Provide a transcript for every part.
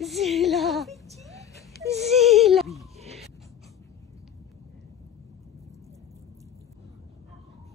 Zila Zila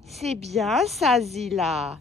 C'est bien ça, Zila.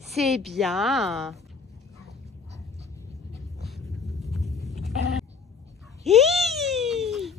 C'est bien. Hi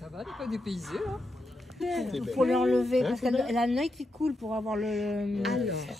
Ça va, n'est pas dépaysée là pour lui enlever, parce qu'elle elle a un œil qui coule pour avoir le,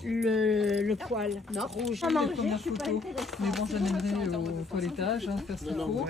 le, le poil Non, rouge. j'ai les premières photos. Mais bon, j'amènerai au toilettage, hein, faire ce qu'il faut.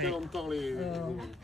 Euh,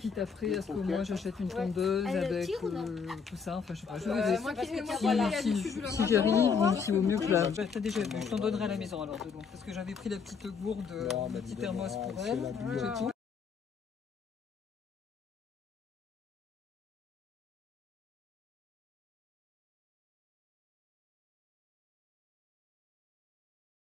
quitte après à ce que moi j'achète une tondeuse avec euh, tout ça. Enfin, je sais pas, je vais Si, si, si j'y arrive, ou s'il vaut mieux que la. Bah, déjà, je t'en donnerai à la maison alors de l'eau. Parce que j'avais pris la petite gourde, le petit thermos pour elle. J'ai tout.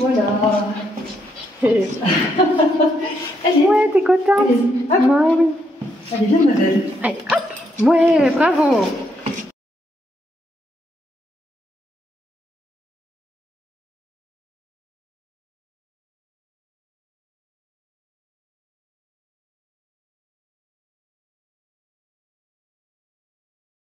Voilà. Ouais, t'es contente Moi, oui. Allez, viens, ma belle. Allez, hop Ouais, bravo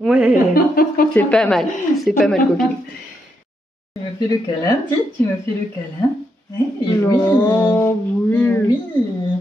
Ouais, c'est pas mal, c'est pas mal, copine. Tu me fais le câlin, petit, tu me fais le câlin. Hein Et oui. Non, Et oui. oui.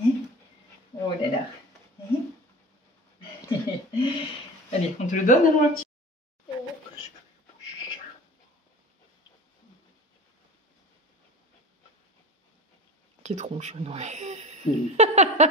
Hein Oh là là. Hein Allez, on te le donne alors, le petit. Qui tronche, ouais.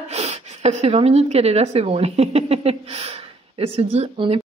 Ça fait 20 minutes qu'elle est là, c'est bon. Elle, est- elle se dit, on est